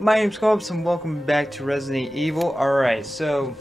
My name's Cobbs and welcome back to Resident Evil. Alright, so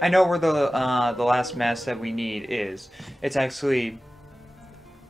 I know where the uh, the last mask that we need is. It's actually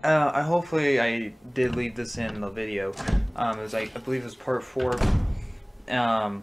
uh, I hopefully I did leave this in the video. Um, it was like I believe it was part four, um,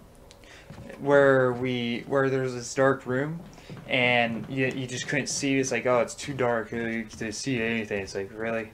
where we where there's this dark room, and you you just couldn't see. It's like oh, it's too dark to see anything. It's like really,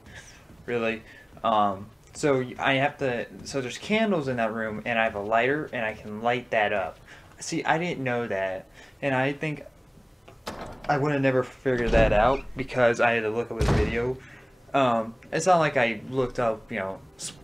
really. Um, so I have to, so there's candles in that room and I have a lighter and I can light that up. See, I didn't know that. And I think I would have never figured that out because I had to look up a video. Um, it's not like I looked up, you know,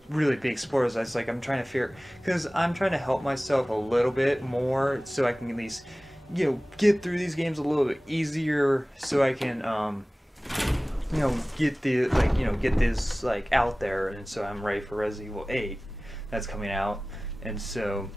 really big spoilers. It's like I'm trying to figure, because I'm trying to help myself a little bit more so I can at least, you know, get through these games a little bit easier so I can, um, you know, get the like you know get this like out there, and so I'm ready for Resident Evil 8 that's coming out, and so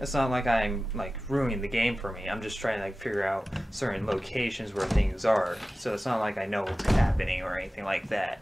it's not like I'm like ruining the game for me. I'm just trying to like figure out certain locations where things are. So it's not like I know what's happening or anything like that.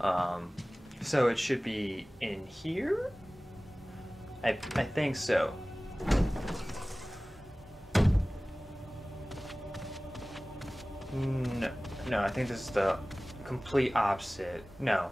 Um, so it should be in here. I I think so. No. No, I think this is the complete opposite. No.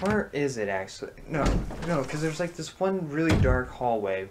Where is it actually? No, no, because there's like this one really dark hallway.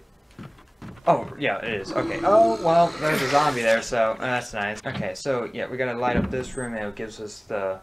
Oh, yeah, it is. Okay. Oh, well, there's a zombie there, so uh, that's nice. Okay, so yeah, we gotta light up this room, and it gives us the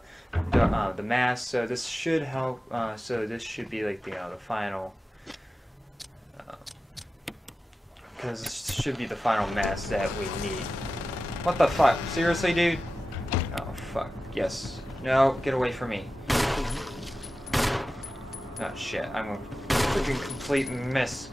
the, uh, the mask. So this should help. Uh, so this should be like the know, the final. Because uh, this should be the final mask that we need. What the fuck? Seriously, dude? Yes. No, get away from me. Oh, shit. I'm a freaking complete miss.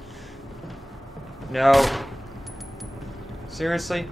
No. Seriously?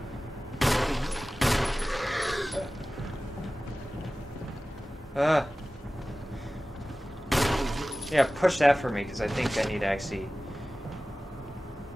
Uh. Yeah, push that for me, because I think I need to actually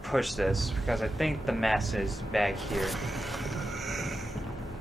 push this, because I think the mess is back here.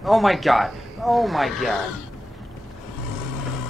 Oh my god. Oh my god.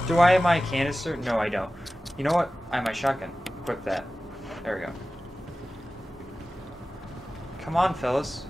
Do I have my canister? No, I don't. You know what? I have my shotgun. Equip that. There we go. Come on, fellas.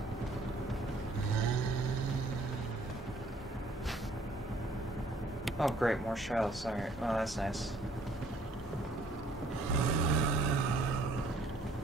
Oh, great. More shells. Alright. Oh, that's nice.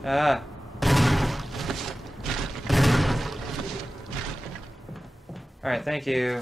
Ah. Alright, thank you.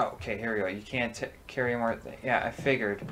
Oh, okay, here we go. You can't carry more. yeah, I figured.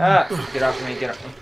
Ah! Get off of me, get off. Me.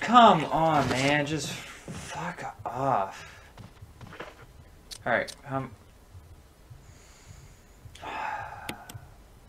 Come on, man. Just fuck off. Alright, um.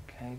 Okay.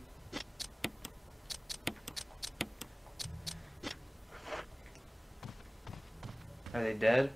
Are they dead?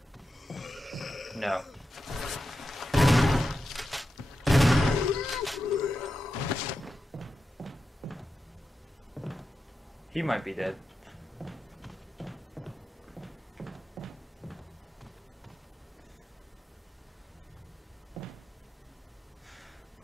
No. He might be dead.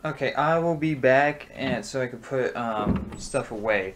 Okay, I will be back, and so I can put um, stuff away.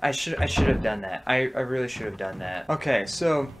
I should I should have done that. I, I really should have done that. Okay, so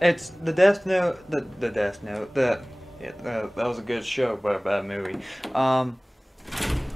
it's the Death Note, the the Death Note, the yeah, uh, that was a good show, but a bad movie. Um,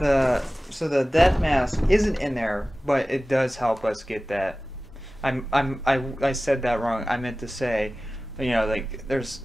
the so the death mask isn't in there, but it does help us get that. I'm I'm I I said that wrong. I meant to say, you know, like there's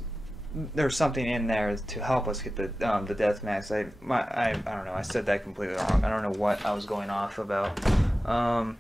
there's something in there to help us get the um, the death mask. I my I I don't know. I said that completely wrong. I don't know what I was going off about. Um,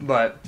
but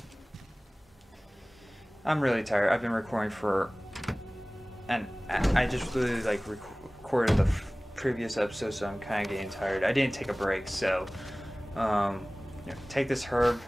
I'm really tired. I've been recording for, and I just really like recorded the previous episode, so I'm kind of getting tired. I didn't take a break, so um, you know, take this herb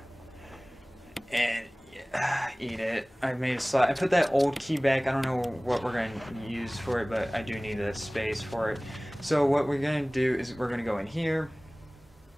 and yeah, eat it. I made a slot. I put that old key back. I don't know what we're going to use for it, but I do need a space for it. So what we're going to do is we're going to go in here.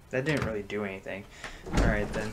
That didn't really do anything. Alright then.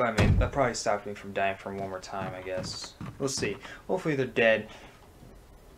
I mean, that probably stopped me from dying from one more time, I guess. We'll see. Hopefully they're dead.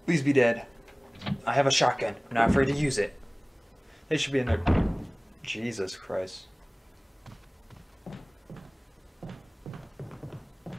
Please be dead. I have a shotgun. I'm not afraid to use it. They should be in there. Jesus Christ.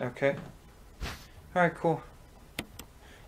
Okay. Alright, cool.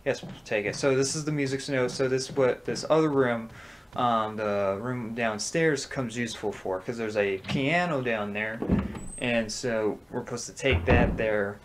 Yes, take it. So this is the music note. So this what this other room, um, the room downstairs comes useful for because there's a piano down there, and so we're supposed to take that there,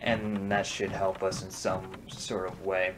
and that should help us in some sort of way.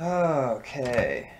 Okay.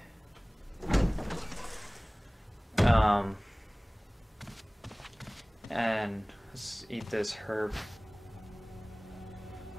Um. And let's eat this herb.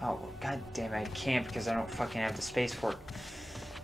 Oh, god damn it, I can't because I don't fucking have the space for it.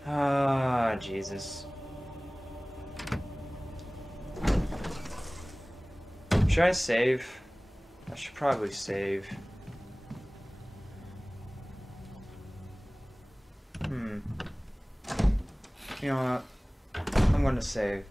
Ah, oh, Jesus. Should I save? I should probably save. You know what? I'm gonna save.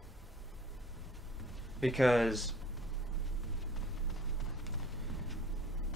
Because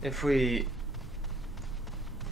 if we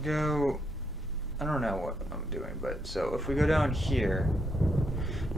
go, I don't know what I'm doing, but so if we go down here,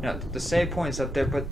now the save point is up there, but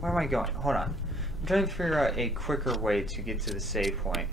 where am I going? Hold on. I'm trying to figure out a quicker way to get to the save point.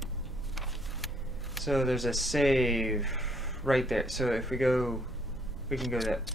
So there's a save right there. So if we go, we can go that,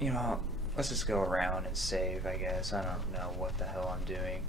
you know, let's just go around and save, I guess. I don't know what the hell I'm doing.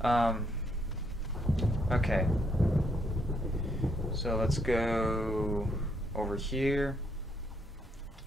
Um, okay. So let's go over here.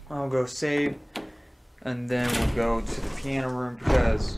I'll go save and then we'll go to the piano room because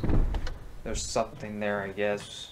there's something there I guess.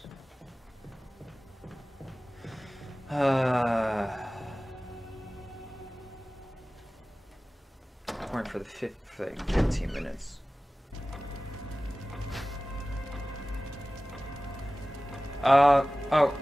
Uh, waiting for the fifth, for like 15 minutes. Uh, oh,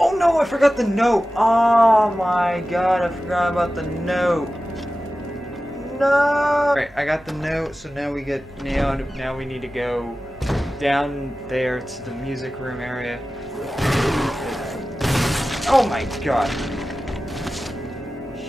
Oh no, I forgot the note. Oh my god, I forgot about the note. No. Right, I got the note, so now we get now now we need to go down there to the music room area. Oh my god.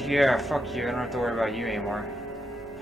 Yeah, fuck you. I don't have to worry about you anymore.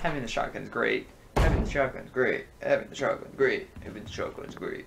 Having the shotgun's great. Having the shotgun's great. Having the shotgun's great. Having the shotgun's great.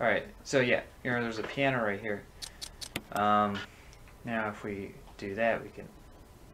Alright, so yeah, know, there's a piano right here. Um, now if we do that, we can...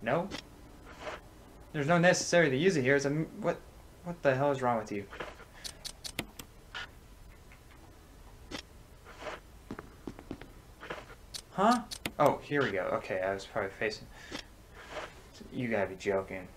No? There's no necessary to use it here. It's a... What, what the hell is wrong with you? Huh? Oh, here we go. Okay, I was probably facing... You gotta be joking.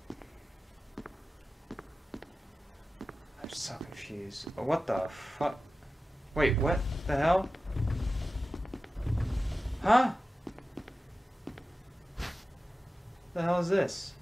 I'm so confused. What the fuck? Wait, what the hell? Huh? The hell is this?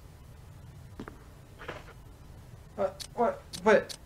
What? What? But...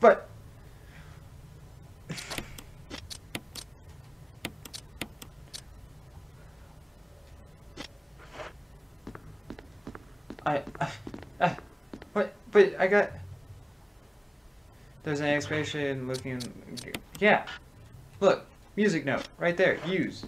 But... I... I... I... What? But I got... There's an expression looking... Yeah. Look. Music note. Right there. Use.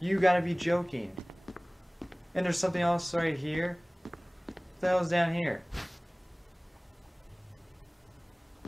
You gotta be joking. And there's something else right here. What the hell's down here?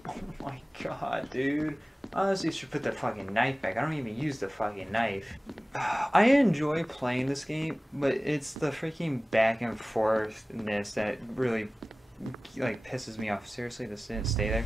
Oh my god, dude. Honestly, you should put the fucking knife back. I don't even use the fucking knife. I enjoy playing this game, but it's the freaking back and forthness that really like pisses me off. Seriously, this didn't stay there.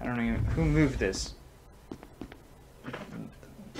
I don't even who moved this.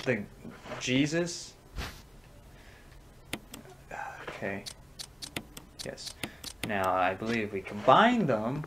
The Jesus. Okay. Yes. Now I believe we combine them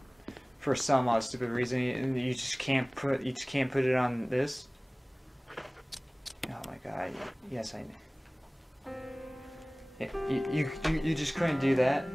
for some odd stupid reason. You just can't put you just can't put it on this. Oh my god. Yes, I. Yeah, you, you you just couldn't do that.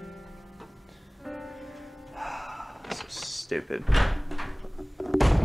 Stupid.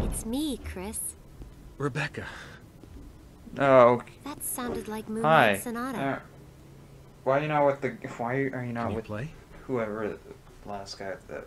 It's me, Chris. Rebecca. Oh. That sounded like Moonlight Hi. Sonata. Uh, why are you not with the? Why are you not Can you with play? whoever the last guy that?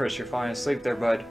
Chris, you're falling asleep there, bud.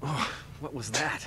Oh, what was that?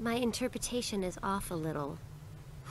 My interpretation is off a little.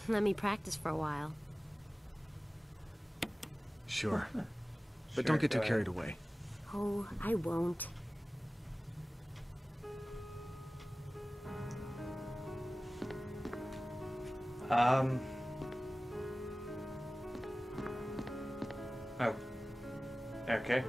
Let me practice for a while. Sure. Sure, But don't get too go carried away. Oh, I won't. Um. Oh. Okay.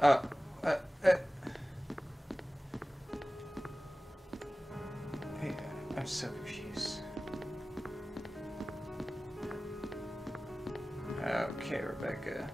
Uh, uh, uh. Hey, I'm so confused. Okay, Rebecca.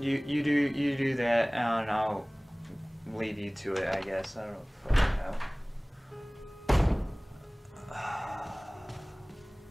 You you do you do that, and I'll lead you to it. I guess I don't fucking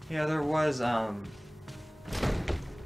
Yeah, there was um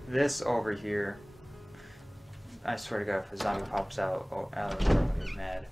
this over here. I swear to God, if a zombie pops out oh, out of mad.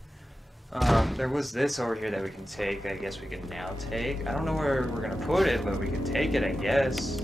Um, there was this over here that we can take. I guess we can now take. I don't know where we're gonna put it, but we can take it. I guess.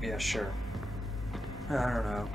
Yeah, sure. I don't know.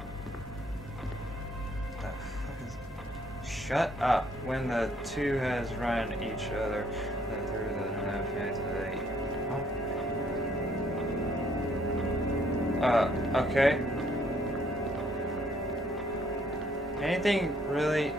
Shut up. When the two has run each other then through the Uh, okay. Anything really.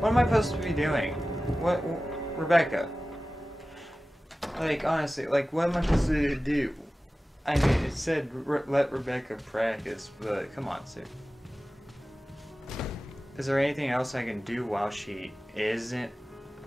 What am I supposed to be doing? What. wh- Rebecca? Like, honestly, like, what am I supposed to do? I mean, it said re- let Rebecca practice, but come on, sir. Is there anything else I can do while she isn't,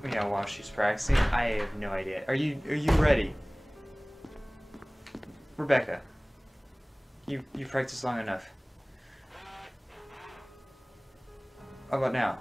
you know, while she's practicing? I have no idea. Are you are you ready, Rebecca? You you practiced long enough. How about now?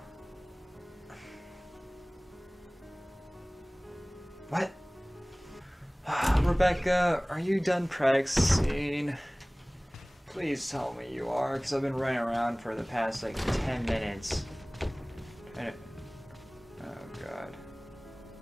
What? Ah, Rebecca, are you done practicing? Please tell me you are, because I've been running around for the past like 10 minutes. It- Oh god.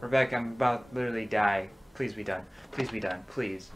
Rebecca, I'm about to literally die. Please be done. Please be done. Please.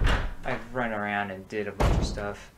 I've run around and did a bunch of stuff.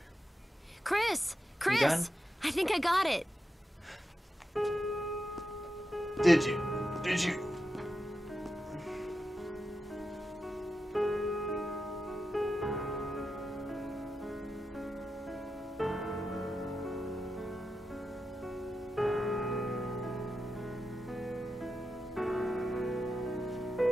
Chris! Chris! I think I got it. Did you? Did you?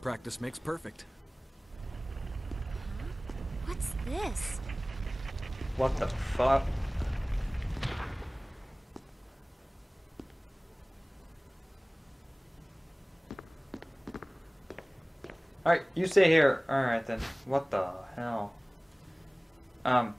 Practice makes perfect. What's this? What the fuck? Alright, you stay here. Alright then. What the hell? Um.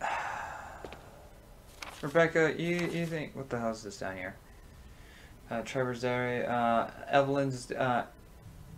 Rebecca, you you think what the hell is this down here? Uh, Trevor's diary. Uh, Evelyn's. Uh,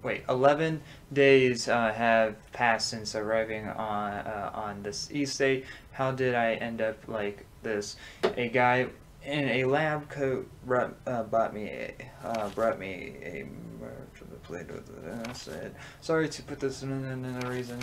wait, eleven days uh, have passed since arriving on uh, on this estate. How did I end up like this? A guy in a lab coat brought uh, bought me a, uh, brought me a merch the plate with it. And I said, "Sorry to put this in a reason."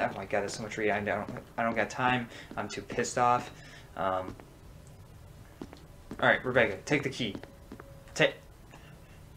Oh my god, there's so much reading. I don't I don't got time. I'm too pissed off. Um, all right, Rebecca, take the key. Take.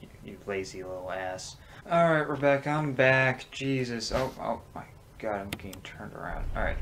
You, you lazy little ass. All right, Rebecca, I'm back. Jesus. Oh, oh my God, I'm getting turned around. All right.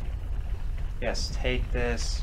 Yes, take this.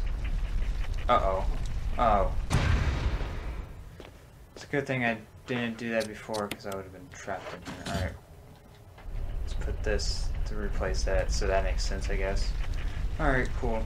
Uh oh. Oh. It's a good thing I didn't do that before because I would have been trapped in here. All right. Let's put this to replace that, so that makes sense, I guess. All right, cool.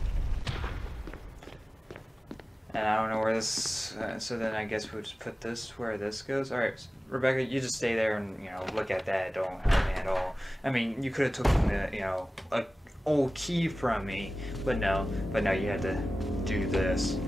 And I don't know where this. Uh, so then I guess we'll just put this where this goes. All right, Rebecca, you just stay there and you know look at that. Don't help me at all. I mean, you could have taken the you know a old key from me, but no, but no, you had to do this.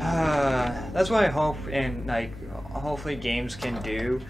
Uh, that's what I hope and like hopefully games can do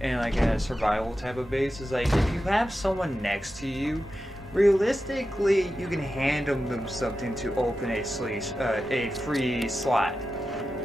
in like a survival type of base is like if you have someone next to you realistically, you can hand them, something to open a uh, a free slot.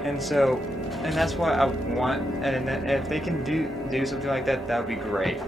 And so, and that's what I want. And then if they can do do something like that, that would be great.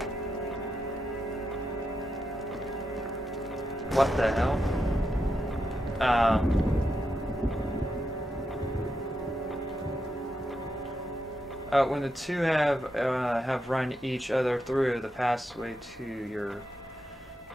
What the hell? Um. Uh, when the two have uh, have run each other through, the pathway to your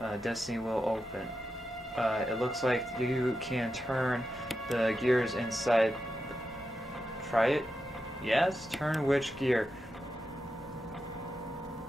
uh, destiny will open. Uh, it looks like you can turn the gears inside. Try it? Yes? Turn which gear?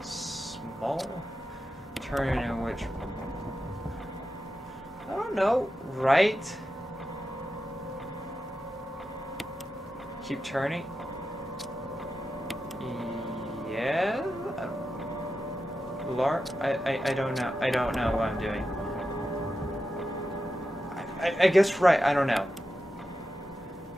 Small? Turn in which... I don't know. Right? Keep turning? Yeah? Lar I, I, I don't know. I don't know what I'm doing. I, I, I guess right. I don't know.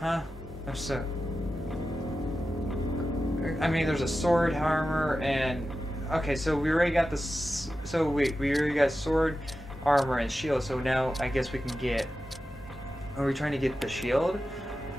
Huh? I'm so... I mean, there's a sword, armor, and... Okay, so we already got this... So wait, we already got sword, armor, and shield, so now I guess we can get... Are we trying to get the shield?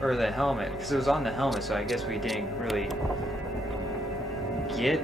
Or the helmet? Because it was on the helmet, so I guess we didn't really... Get...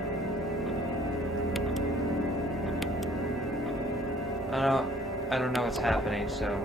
I don't... I don't know what's happening, so...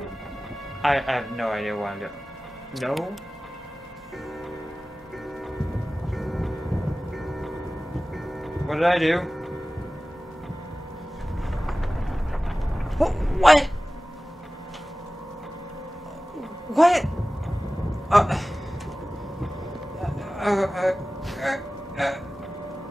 I, I have no idea what I'm doing. No? What did I do? What? What? Uh, uh, uh,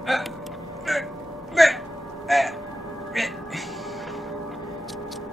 uh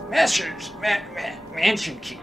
Masters, ma ma mansion key.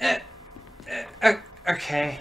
Eh uh Okay.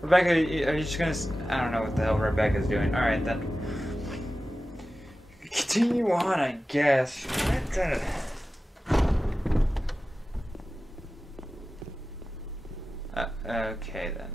Rebecca, are you just gonna... I don't know what the hell Rebecca's doing. Alright, then. Continue on, I guess. What the... Uh, okay, then.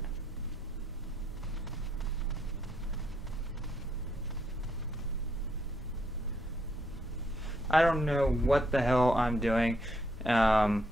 I don't know what the hell I'm doing. Um...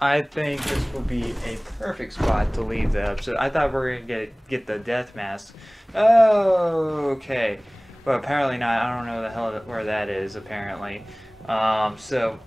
I think this will be a perfect spot to leave the episode. I thought we were gonna get get the death mask. Oh, okay, but apparently not. I don't know the hell where that is. Apparently, um, so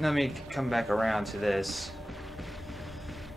let me come back around to this.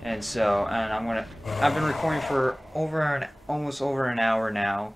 And so, and I'm gonna. I've been recording for over an almost over an hour now.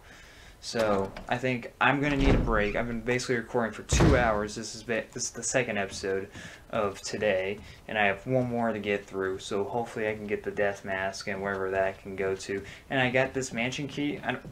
So I think I'm gonna need a break. I've been basically recording for two hours. This is this is the second episode of today, and I have one more to get through. So hopefully I can get the death mask and wherever that can go to. And I got this mansion key. I don't,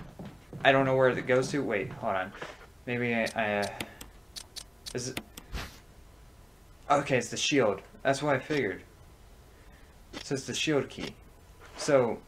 I don't know where it goes to. Wait, hold on. Maybe I. I uh, is it? Okay, it's the shield. That's what I figured. It says the shield key. So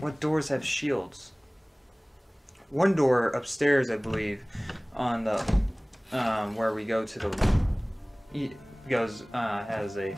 what doors have shields? One door upstairs, I believe, on the um, where we go to the goes uh, has a.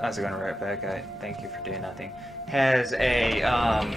How's it gonna right back? I thank you for doing nothing. Has a um,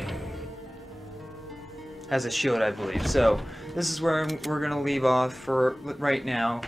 has a shield, I believe. So this is where we're gonna leave off for right now.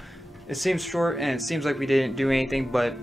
It seems short, and it seems like we didn't do anything, but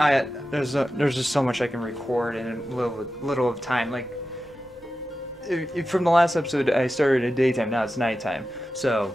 I there's a, there's just so much I can record in a little little of time. Like if, from the last episode, I started at daytime. Now it's nighttime. So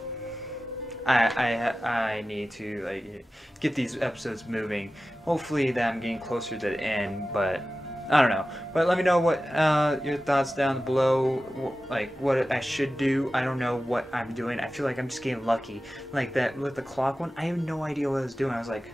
I I I need to like get these episodes moving. Hopefully that I'm getting closer to the end, but. I don't know, but let me know what uh, your thoughts down below. Like what I should do. I don't know what I'm doing. I feel like I'm just getting lucky. Like that with the clock one. I have no idea what I was doing. I was like,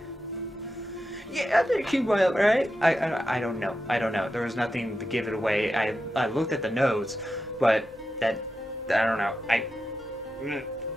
yeah, they keep well, right? I, I, I don't know. I don't know. There was nothing to give it away. I, I looked at the notes, but that, I don't know. I,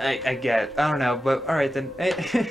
I, I get. I don't know. But all right then.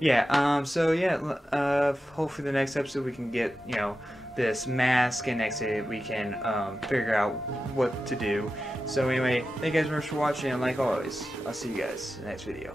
yeah. Um. So yeah. Uh. Hopefully the next episode we can get you know this mask, and next day we can um figure out what to do. So anyway, thank you guys very much for watching, and like always, I'll see you guys next video.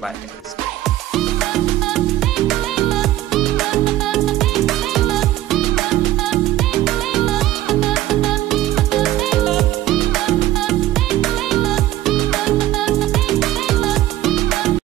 Bye guys.